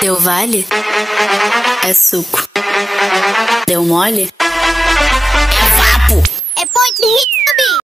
Deu vale? É suco. Deu mole?